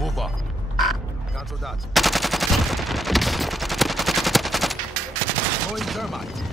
Move up. Cancel that. Going termite.